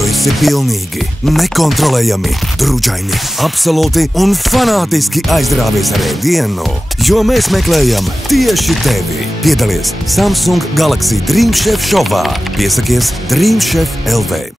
Tu esi pilnīgi nekontrolējami, druģaini, absolūti un fanātiski aizrāvies ar ēdienu, jo mēs meklējam tieši tevi. Piedalies Samsung Galaxy Dream Chef šovā. Piesakies Dream Chef LV.